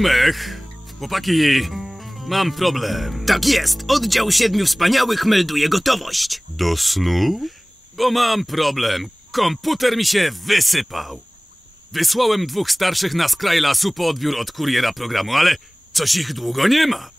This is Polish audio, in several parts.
Mech! Chłopaki, mam problem. Tak jest, oddział siedmiu wspaniałych melduje gotowość. Do snu? Bo mam problem. Komputer mi się wysypał. Wysłałem dwóch starszych na skraj lasu po odbiór od kuriera programu, ale coś ich długo nie ma.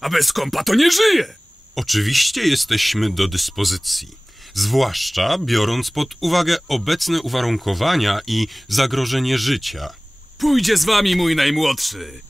A bez kompa to nie żyje. Oczywiście jesteśmy do dyspozycji. Zwłaszcza biorąc pod uwagę obecne uwarunkowania i zagrożenie życia. Pójdzie z wami mój najmłodszy,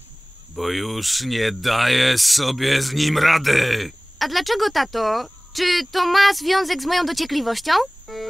bo już nie daję sobie z nim rady. A dlaczego, tato? Czy to ma związek z moją dociekliwością?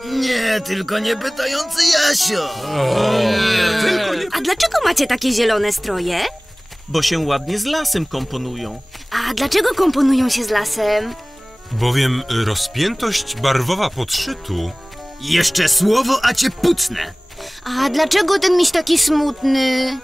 Nie, tylko nie pytający Jasio. A dlaczego macie takie zielone stroje? Bo się ładnie z lasem komponują. A dlaczego komponują się z lasem? Bowiem rozpiętość barwowa podszytu Jeszcze słowo, a cię pucnę. A dlaczego ten miś taki smutny?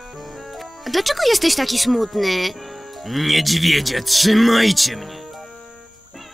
A dlaczego jesteś taki smutny? Niedźwiedzie, trzymajcie mnie.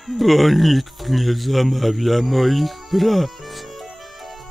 bo nikt nie zamawia moich prac.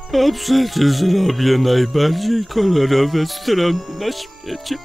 A przecież robię najbardziej kolorowe strony na świecie.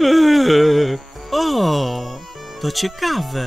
Eee, O, to ciekawe.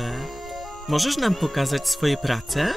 Możesz nam pokazać swoje prace?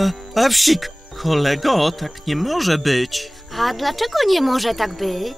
A, a wsik! Kolego, tak nie może być. A dlaczego nie może tak być?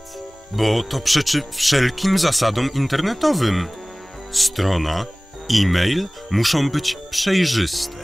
bo to przeczy wszelkim zasadom internetowym. Strona, e-mail muszą być przejrzyste.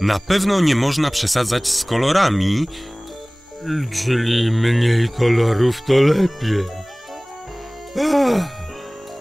Na pewno nie można przesadzać z kolorami, czyli mniej kolorów to lepiej. A,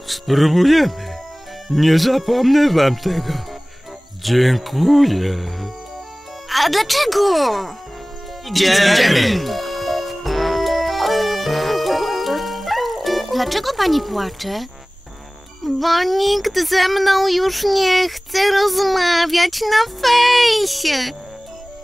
spróbujemy. Nie zapomnę wam tego. Dziękuję. A dlaczego? Idziemy. Dlaczego pani płacze? Bo nikt ze mną już nie chce rozmawiać na fejsie.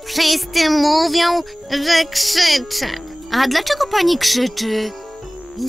Wszyscy mówią, że krzyczę. A dlaczego pani krzyczy?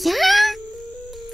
Ja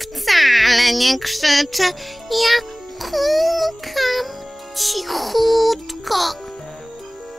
wcale nie krzyczę. Ja kukam cichutko.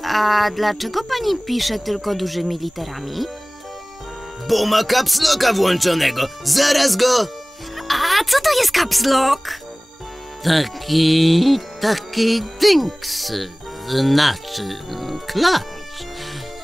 A dlaczego pani pisze tylko dużymi literami? Bo ma kapsloka włączonego. Zaraz go... A co to jest caps lock? Taki, taki dynks, znaczy klacz,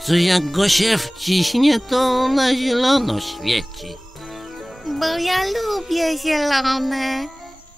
co jak go się wciśnie, to na zielono świeci. Bo ja lubię zielone.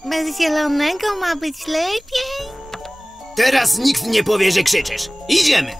Bez zielonego ma być lepiej. Teraz nikt nie powie, że krzyczysz. Idziemy.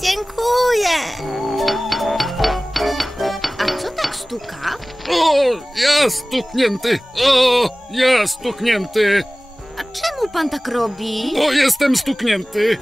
Dziękuję. A co tak stuka? O, ja stuknięty! O, ja stuknięty! A czemu pan tak robi? Bo jestem stuknięty!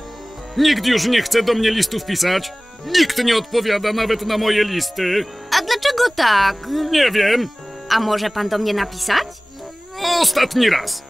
Nikt już nie chce do mnie listów pisać. Nikt nie odpowiada nawet na moje listy. A dlaczego tak? Nie wiem. A może pan do mnie napisać? Ostatni raz.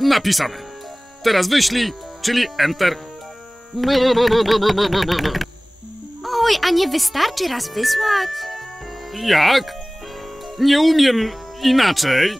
Napisane. Teraz wyślij, czyli enter. Oj, a nie wystarczy raz wysłać? Jak? Nie umiem inaczej.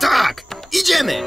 Tak, idziemy.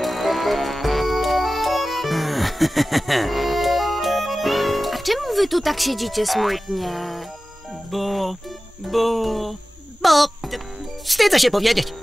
A czemu wy tu tak siedzicie smutnie? Bo, bo... Bo wstydzę się powiedzieć.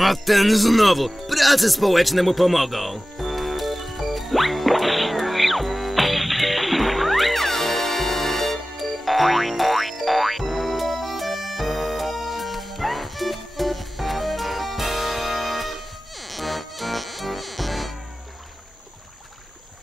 A ten znowu. Prace społeczne mu pomogą.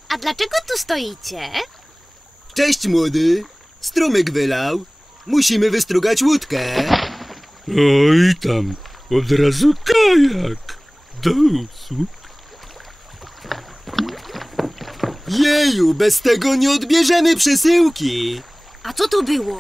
A dlaczego tu stoicie? Cześć młody. Strumyk wylał. Musimy wystrugać łódkę. Oj tam, od razu kajak. Do usług. Jeju, bez tego nie odbierzemy przesyłki. A co to było?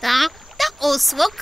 To do usług.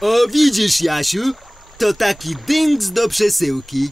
O, widzisz, Jasiu? To taki dynks do przesyłki.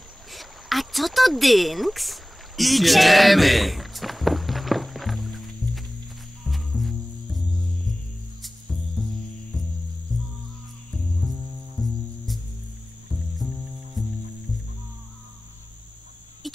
A co to dynks? Idziemy!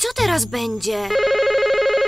Co teraz będzie?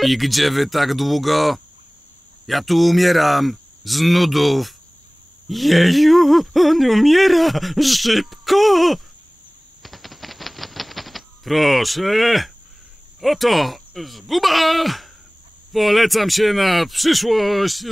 I gdzie wy tak długo? Ja tu umieram z nudów. Jeju, on umiera! Szybko! Proszę. Oto zguba. Polecam się na przyszłość.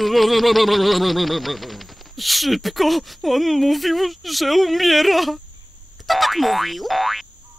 Szybko! On mówił, że umiera!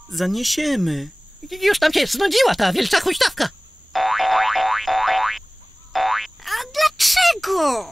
Zaniesiemy. Już tam się znudziła ta wielka huśtawka. Czego?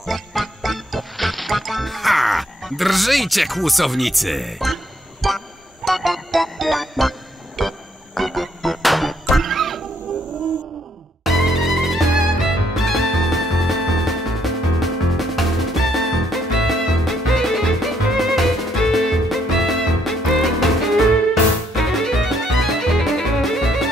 Ha! Drżyjcie, kłusownicy!